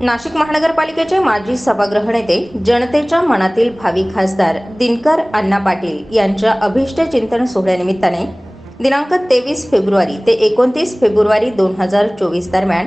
नाशिक महानगरपालिकेचे माजी सभागृह नेते जनतेच्या मनातील भावी खासदार दिनकर अण्णा पाटील यांच्या अभिष्ट चिंतन सोहळ्यानिमित्ताने दिनांक तेवीस फेब्रुवारी ते एकोणतीस फेब्रुवारी दोन हजार चोवीस दरम्यान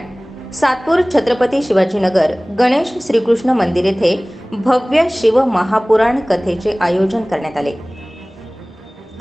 सातपूर छत्रपती शिवाजीनगर गणेश श्रीकृष्ण मंदिर येथे भव्य शिव महापुराण कथेचे आयोजन करण्यात आले.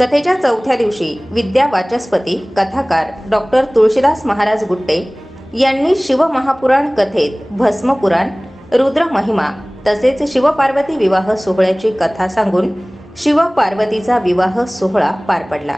कथेच्या चौथ्या दिवशी विद्या वाचस्पती कथाकार डॉक्टर तुळशीदास महाराज गुट्टे यांनी शिवमहापुराण कथेत भस्मपुराण रुद्र महिमा तसेच शिवपार्वती विवाह सोहळ्याची कथा सांगून शिवपार्वतीचा विवाह सोहळा पार पडला.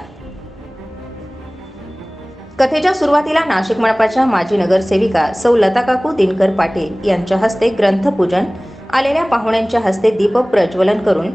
कथेच्या सुरुवातीला नाशिक मळपाच्या माजी नगरसेविका सौ लताकाकू दिनकर पाटील यांच्या हस्ते ग्रंथपूजन आलेल्या पाहुण्यांच्या हस्ते दीप प्रज्वलन करून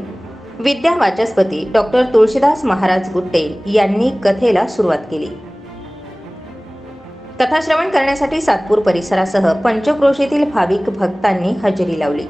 विद्या वाचस्पती डॉक्टर तुळशीदास महाराज गुट्टे यांनी कथेला सुरुवात केली. कथाश्रवण करण्यासाठी सातपूर परिसरासह पंचक्रोशीतील भाविक भक्तांनी हजेरी लावली.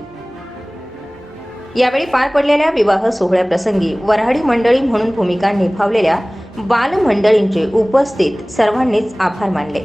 यावेळी पार पडलेल्या विवाह सोहळ्याप्रसंगी वऱ्हाडी मंडळी म्हणून भूमिका निभावलेल्या बालमंडळींचे उपस्थित सर्वांनीच आभार मानले.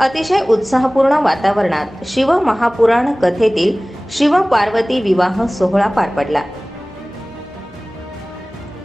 अतिशय उत्साहपूर्ण वातावरणात शिव महापुराण कथेतील शिव पार्वती विवाह सोहळा पार पडला.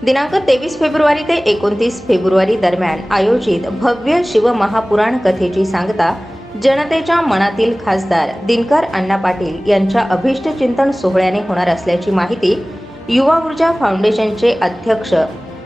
दिनांक तेवीस फेब्रुवारी ते एकोणतीस फेब्रुवारी दरम्यान आयोजित भव्य शिव महापुराण कथेची सांगता जनतेच्या मनातील खासदार दिनकर अण्णा पाटील यांच्या अभिष्ट चिंतन सोहळ्याने होणार असल्याची माहिती युवा ऊर्जा फाउंडेशनचे अध्यक्ष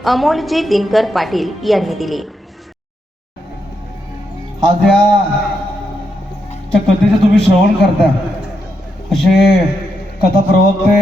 अमोलजी दिनकर पाटील यांनी दिली. आज या तुम्ही श्रवण करता. असे कथा प्रवक्ते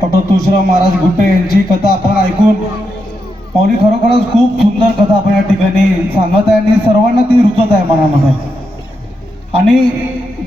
डॉक्टर तुळशीराम महाराज गुट्टे यांची कथा आपण ऐकून माऊली खरोखरच खूप सुंदर कथा आपण या ठिकाणी सांगत आहे आणि सर्वांना ती रुचत आहे मनामध्ये. आणि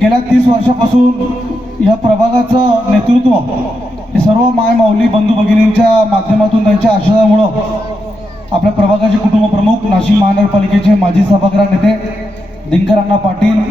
गेल्या तीस वर्षापासून या प्रभागाचं नेतृत्व हे सर्व माय माऊली बंधू भगिनींच्या माध्यमातून त्यांच्या आशीर्वादामुळं आपल्या प्रभागाचे कुटुंब प्रमुख नाशिक महानगरपालिकेचे माजी सभागृह नेते दिनकर अण्णा पाटील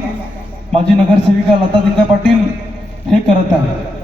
माजी नगरसेविका लता दिनकर पाटील हे करत आहे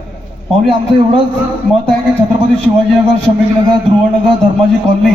माऊली आमचं एवढंच मत आहे की छत्रपती शिवाजीनगर श्रमिकनगर ध्रुवनगर धर्माजी कॉलनी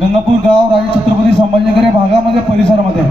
गंगापूर गाव राजे छत्रपती संभाजीनगर या भागामध्ये परिसरामध्ये.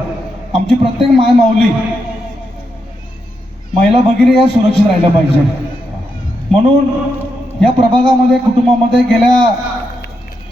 आमची प्रत्येक माय माऊली महिला भगिनी या सुरक्षित राहिल्या पाहिजे. म्हणून या प्रभागामध्ये कुटुंबामध्ये गेल्या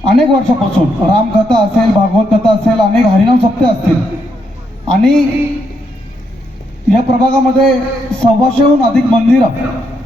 अनेक वर्षापासून रामकथा असेल भागवत कथा असेल अनेक हरिनाम सप्ते असतील. आणि या प्रभागामध्ये सव्वाशेहून अधिक मंदिरं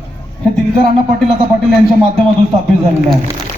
हे दिनकर अण्णा पाटील आता पाटील यांच्या माध्यमातून स्थापित झालेलं आहे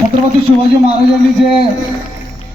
छत्रपती शिवाजी महाराजांनी जे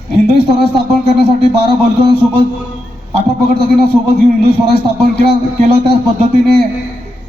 हिंदू स्वराज स्थापन करण्यासाठी बारा बलुजांसोबत आठा पगड सोबत घेऊन हिंदू स्वराज स्थापन केलं केलं त्याच पद्धतीने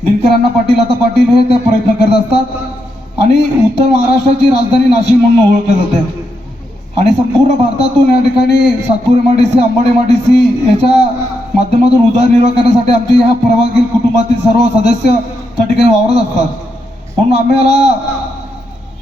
दिनकरांना पाटील आता पाटील हे ते प्रयत्न करत असतात. आणि उत्तर महाराष्ट्राची राजधानी नाशिक म्हणून ओळखले जाते. आणि संपूर्ण भारतातून या ठिकाणी Satpur M I D C Ambad M I D C याच्या माध्यमातून उदरनिर्वाह करण्यासाठी आमचे ह्या प्रभागातील कुटुंबातील सर्व सदस्य त्या ठिकाणी वावरत असतात. म्हणून आम्हाला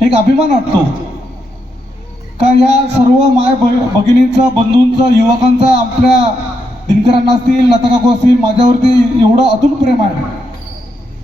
एक अभिमान वाटतो. का या सर्व माय भगिनींचा बंधूंचा युवकांचा आपल्या दिनकरांना असतील लता काकू असतील माझ्यावरती एवढं अतुल प्रेम आहे.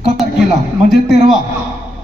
का तारखेला? म्हणजे तेरवा.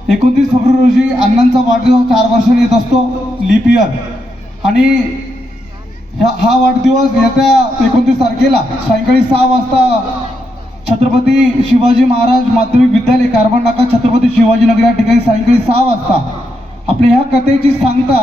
एकोणतीस फेब्रुवारी रोजी अण्णांचा वाढदिवस चार वर्षांनी येत असतो लीप इयर. आणि ह्या हा वाढदिवस येत्या एकोणतीस तारखेला सायंकाळी सहा वाजता छत्रपती शिवाजी महाराज माध्यमिक विद्यालय कार्बन नाका छत्रपती शिवाजीनगर या ठिकाणी सायंकाळी सहा वाजता आपल्या ह्या कथेची सांगता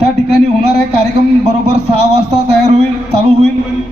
त्या ठिकाणी होणार आहे. कार्यक्रम बरोबर सहा वाजता तयार होईल चालू होईल.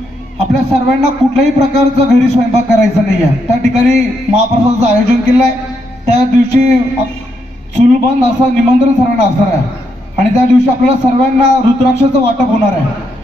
आपल्या सर्वांना कुठल्याही प्रकारचं घरी स्वयंपाक करायचं नाही आहे. त्या ठिकाणी महाप्रसादाचं आयोजन केलं आहे त्या दिवशी चुलबंद असं निमंत्रण सर्वांना असणार आहे. आणि त्या दिवशी आपल्याला सर्वांना रुद्राक्षाचं वाटप होणार आहे.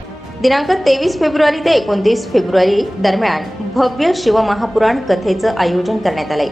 दिनांक तेवीस फेब्रुवारी ते एकोणतीस फेब्रुवारी दरम्यान भव्य शिवमहापुराण कथेचं आयोजन करण्यात आलंय.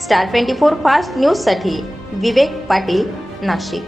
स्टार ट्वेंटी फोर फास्ट न्यूजसाठी विवेक पाटील नाशिक.